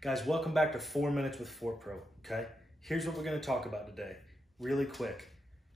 Guys, welcome back to 4 Minutes with 4 Pro, okay? Here's what we're going to talk about today, really quick.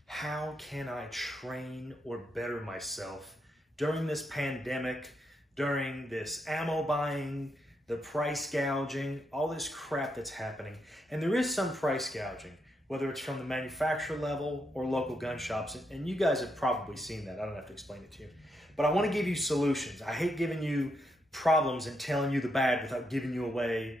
How can I train or better myself during this pandemic, during this ammo buying, the price gouging, all this crap that's happening? And there is some price gouging, whether it's from the manufacturer level or local gun shops, and you guys have probably seen that. I don't have to explain it to you. But I want to give you solutions. I hate giving you problems and telling you the bad without giving you away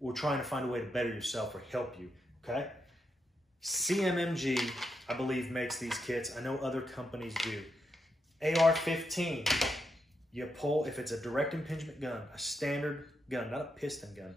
or trying to find a way to better yourself or help you. Okay? CMMG, I believe, makes these kits. I know other companies do. AR-15, you pull, if it's a direct impingement gun, a standard gun, not a piston gun,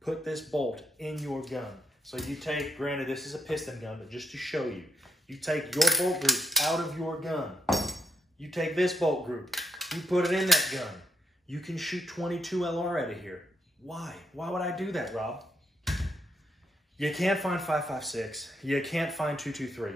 put this bolt in your gun. So you take, granted this is a piston gun, but just to show you, you take your bolt group out of your gun. You take this bolt group, you put it in that gun. You can shoot 22 LR out of here. Why? Why would I do that, Rob? You can't find 556. You can't find 223.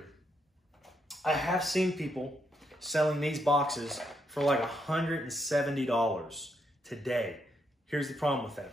I have seen people selling these boxes for like $170 today. Here's the problem with that.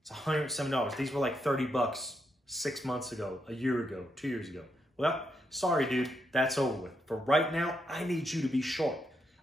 It's $107. These were like 30 bucks six months ago, a year ago, two years ago. Well, sorry, dude, that's over with. For right now, I need you to be sharp.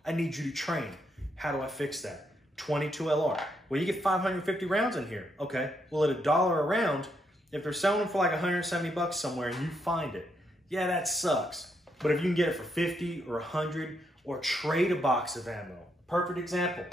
I need you to train. How do I fix that? 22 LR. Well, you get 550 rounds in here. Okay. Well, at a dollar a round, if they're selling them for like 170 bucks somewhere and you find it, yeah, that sucks. But if you can get it for 50 or 100 or trade a box of ammo, perfect example.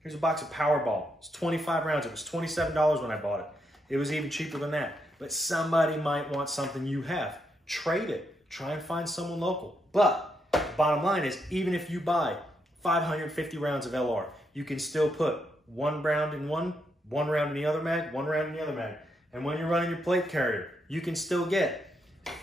Here's a box of Powerball. It's 25 rounds. It was $27 when I bought it. It was even cheaper than that. But somebody might want something you have. Trade it. Try and find someone local. But bottom line is, even if you buy 550 rounds of LR, you can still put one round in one, one round in the other mag, one round in the other mag. And when you're running your plate carrier, you can still get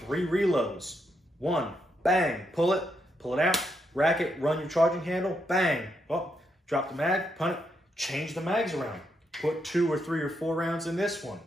three reloads. One, bang, pull it, pull it out, rack it, run your charging handle, bang, oh, drop the mag, punt it, change the mags around. Put two or three or four rounds in this one.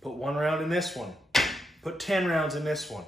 Put one round in this one. Put 10 rounds in this one.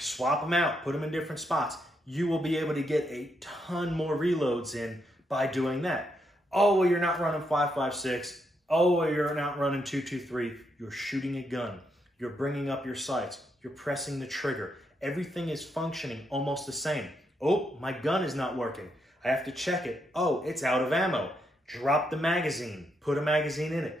Swap them out, put them in different spots. You will be able to get a ton more reloads in by doing that. Oh, well, you're not running 5.56. Oh, well, you're not running 2.23. You're shooting a gun. You're bringing up your sights. You're pressing the trigger. Everything is functioning almost the same. Oh, my gun is not working. I have to check it. Oh, it's out of ammo. Drop the magazine. Put a magazine in it.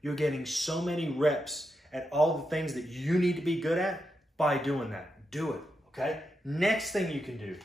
You're getting so many reps at all the things that you need to be good at by doing that. Do it, okay? Next thing you can do,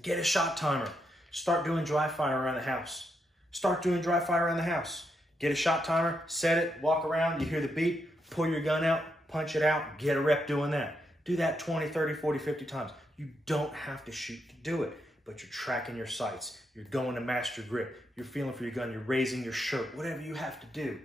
get a shot timer. Start doing dry fire around the house. Start doing dry fire around the house. Get a shot timer, set it, walk around, you hear the beep, pull your gun out, punch it out, get a rep doing that. Do that 20, 30, 40, 50 times. You don't have to shoot to do it, but you're tracking your sights. You're going to master grip. You're feeling for your gun. You're raising your shirt, whatever you have to do.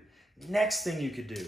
Next thing you could do,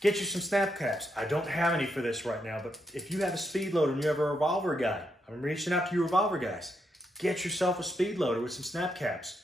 get you some snap caps. I don't have any for this right now, but if you have a speed loader and you have a revolver guy, I'm reaching out to you revolver guys. Get yourself a speed loader with some snap caps.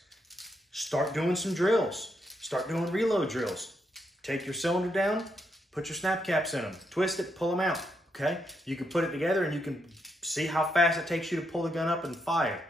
Start doing some drills. Start doing reload drills. Take your cylinder down, put your snap caps in them, twist it, pull them out, okay? You can put it together and you can see how fast it takes you to pull the gun up and fire.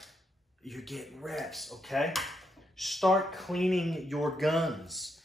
You're getting reps, okay? Start cleaning your guns.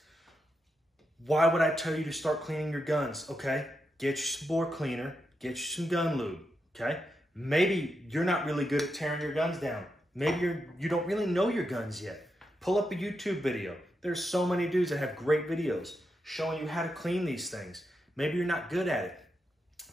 Why would I tell you to start cleaning your guns, okay? Get you some bore cleaner, get you some gun lube, okay? Maybe you're not really good at tearing your guns down. Maybe you're, you don't really know your guns yet. Pull up a YouTube video. There's so many dudes that have great videos showing you how to clean these things. Maybe you're not good at it,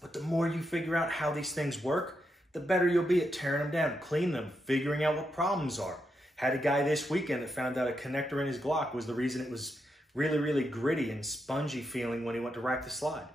but the more you figure out how these things work, the better you'll be at tearing them down, cleaning them, figuring out what problems are. Had a guy this weekend that found out a connector in his Glock was the reason it was really, really gritty and spongy feeling when he went to rack the slide.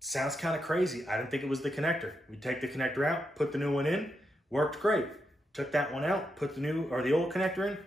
Sounds kind of crazy. I didn't think it was the connector. We take the connector out, put the new one in, worked great. Took that one out, put the new or the old connector in,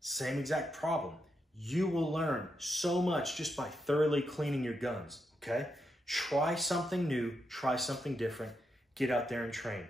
same exact problem. You will learn so much just by thoroughly cleaning your guns, okay? Try something new, try something different, get out there and train.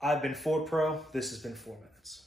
I've been 4 Pro, this has been 4 Minutes.